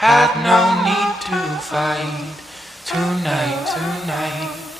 Had no need to fight tonight, tonight.